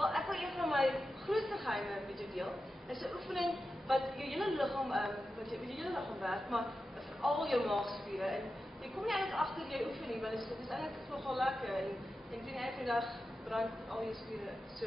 Wel, ek wil een van my grootste geheime met jou deel. Is 'n oefening wat jou hele liggaam ehm wat jou hele liggaam werk, maar vir al jou maagspiere en jy kom nie eintlik agter jy oefen nie, want dit is dit eintlik nogal lekker en en teen die einde van die dag brand al jou spiere. So,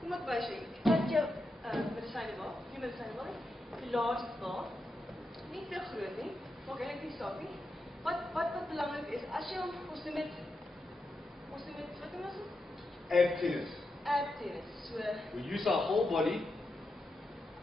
kom ek wys jou. Ek het jou ehm medisyne waar, jy medisyne waar. Pilates waar. Nie te groot nie. Maak eintlik nie saak nie. Wat wat wat belangrik is, as jy ons doen met ons doen met wat doen ons? Tennis. We use our whole body.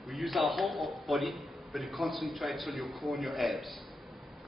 We use our whole body, but it concentrates on your core and your abs.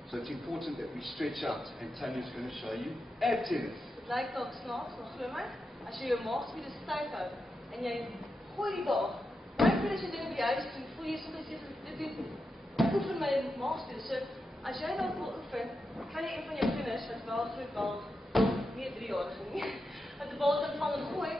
So it's important that we stretch out, and Tanya's going to show you ab tennis. Dit lyk dalk snaaks, maar glo my, as jy jou maagspiere styf hou en jy gooi die bal, as jy dit op die huis doen, voel jy soms jy dit doen. Ek oefen my maagspiere. So as jy dalk wil oefen, kan jy een van jou kinders wat wel groot bal nie 3 jaar nie, wat die bal kan vang en gooi,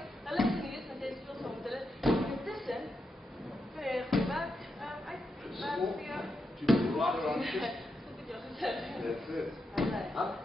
That's it. Okay. Up,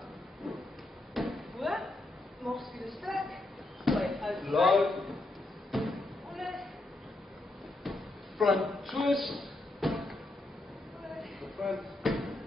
Bo, maagspiere strek. Gooi, hou. low, Onder, front twist, the front,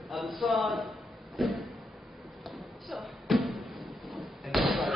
other side, So. and side.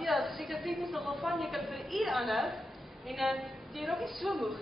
Ja, seker dit is nogal van jy kan vir er 'n uur aanhou uh,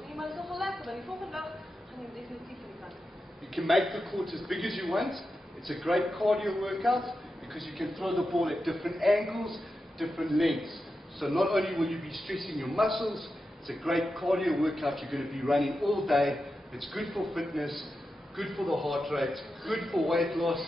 nie, maar lekker die volgende dag gaan definitief in die kant. You can make the court as big as you want. It's a great cardio workout because you can throw the ball at different angles, different lengths. So not only will you be stressing your muscles, it's a great cardio workout. You're going to be running all day. It's good for fitness, good for the heart rate, good for weight loss,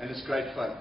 and it's great fun.